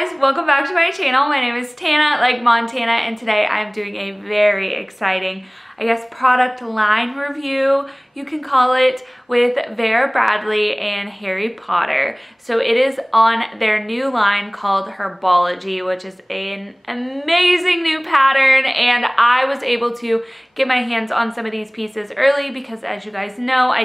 guys, welcome back to my channel. My name is Tanna, like Montana, and today I'm doing a very exciting, I guess, product line review, you can call it, with Vera Bradley and Harry Potter. So it is on their new line called Herbology, which is an amazing new pattern, and I was able to get my hands on some of these pieces early because as you guys know, I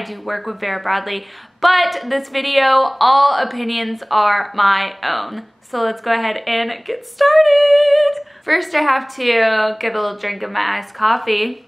do work with Vera Bradley, but this video, all opinions are my own. So let's go ahead and get started. First, I have to get a little drink of my iced coffee,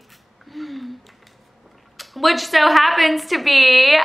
which so happens to be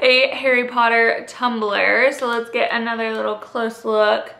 a Harry Potter tumbler. So let's get another little close look.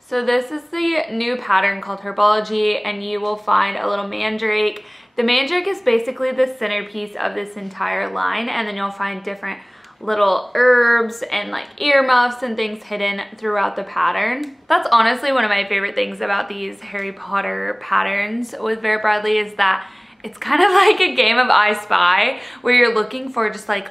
So this is the new pattern called Herbology and you will find a little mandrake. The mandrake is basically the centerpiece of this entire line and then you'll find different little herbs and like earmuffs and things hidden throughout the pattern. That's honestly one of my favorite things about these Harry Potter patterns with Vera Bradley is that it's kind of like a game of I Spy where you're looking for just like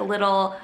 little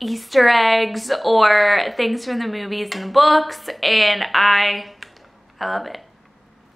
Easter eggs or things from the movies and the books and I, I love it.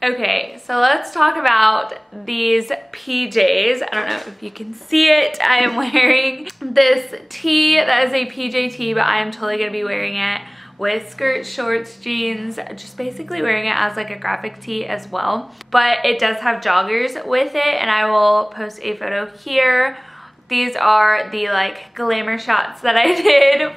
Okay, so let's talk about these PJs. I don't know if you can see it. I am wearing this tee that is a PJ tee, but I am totally gonna be wearing it with skirt, shorts, jeans, just basically wearing it as like a graphic tee as well. But it does have joggers with it and I will post a photo here. These are the like glamour shots that I did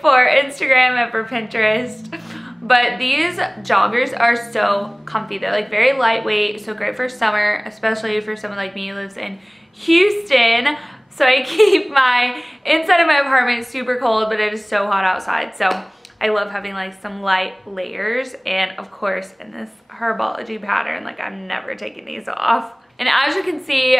for Instagram and for Pinterest. But these joggers are so comfy. They're like very lightweight, so great for summer, especially for someone like me who lives in Houston. So I keep my inside of my apartment super cold, but it is so hot outside. So I love having like some light layers. And of course, in this herbology pattern, like I'm never taking these off. And as you can see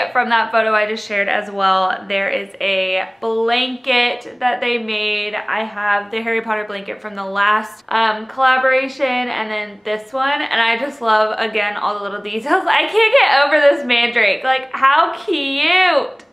from that photo I just shared as well, there is a blanket that they made. I have the Harry Potter blanket from the last um, collaboration and then this one. And I just love, again, all the little details. I can't get over this mandrake. Like, how cute.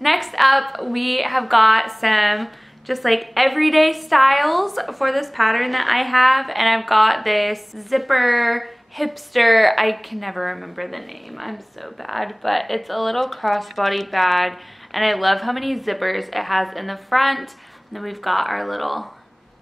Next up, we have got some just like everyday styles for this pattern that I have. And I've got this zipper hipster, I can never remember the name, I'm so bad, but it's a little crossbody bag and I love how many zippers it has in the front. And then we've got our little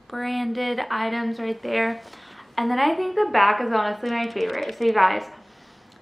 branded items right there. And then I think the back is honestly my favorite. So you guys,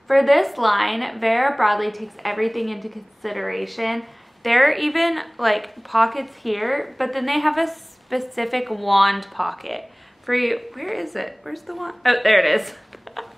for this line, Vera Bradley takes everything into consideration. There are even like pockets here, but then they have a specific wand pocket for you. Where is it? Where's the wand? Oh, there it is.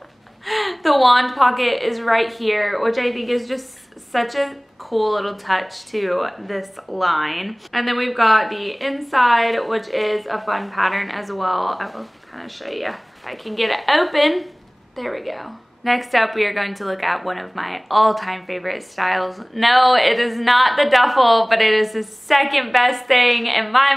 the wand pocket is right here, which I think is just such a cool little touch to this line. And then we've got the inside, which is a fun pattern as well. I will kind of show you I can get it open. There we go. Next up, we are going to look at one of my all-time favorite styles. No, it is not the duffel, but it is the second best thing in my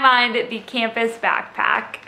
mind, the campus backpack.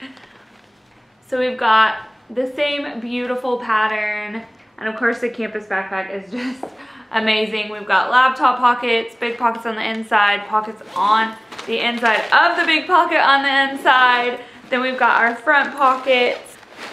So we've got the same beautiful pattern. And of course the campus backpack is just amazing. We've got laptop pockets, big pockets on the inside, pockets on the inside of the big pocket on the inside. Then we've got our front pockets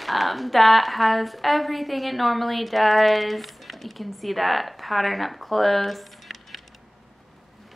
um, that has everything it normally does. You can see that pattern up close.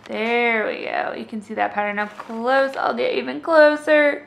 There we go. You can see that pattern up close. I'll get even closer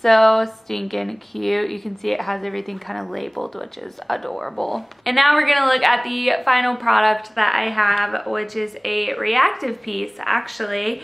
so stinking cute. You can see it has everything kind of labeled, which is adorable. And now we're gonna look at the final product that I have, which is a reactive piece, actually.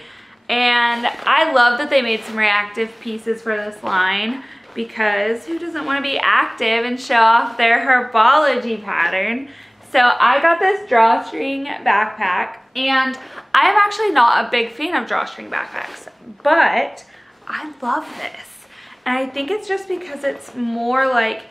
And I love that they made some reactive pieces for this line because who doesn't want to be active and show off their herbology pattern? So I got this drawstring backpack and I'm actually not a big fan of drawstring backpacks, but I love this. And I think it's just because it's more like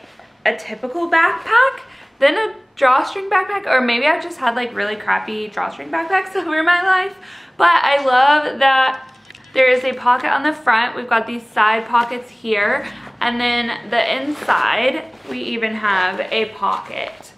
a typical backpack than a drawstring backpack or maybe I've just had like really crappy drawstring backpacks over my life. But I love that there is a pocket on the front. We've got these side pockets here. And then the inside, we even have a pocket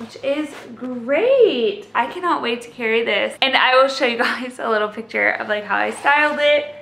which is great. I cannot wait to carry this. And I will show you guys a little picture of like how I styled it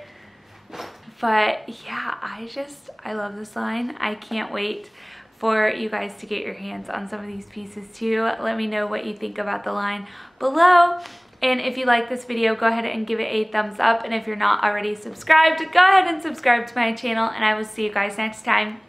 But yeah, I just, I love this line. I can't wait for you guys to get your hands on some of these pieces too. Let me know what you think about the line below. And if you like this video, go ahead and give it a thumbs up. And if you're not already subscribed, go ahead and subscribe to my channel and I will see you guys next time.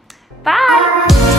Bye!